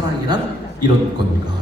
사랑이란 이런 건가요?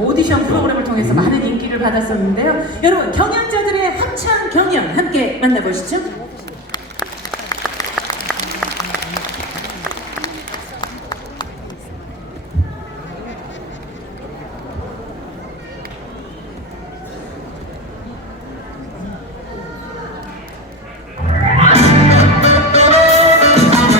오디션 프로그램을 통해서 많은 인기를 받았었는데요. 여러분 경연자들의 합창 경연 함께 만나보시죠.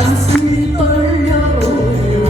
가슴이 떨려오네요.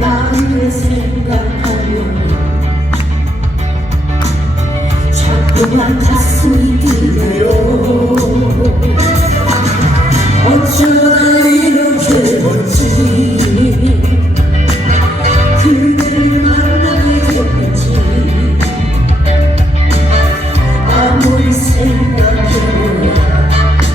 나를 생각하면 자꾸만 가슴이 뛰네요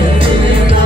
Yeah.